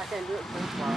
I can't do it full throttle.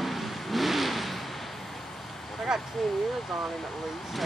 I got 10 years on him at least, so.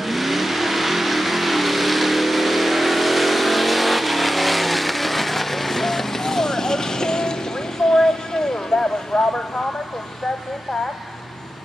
That was Robert Thomas and Sudden Impact,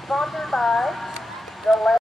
sponsored by the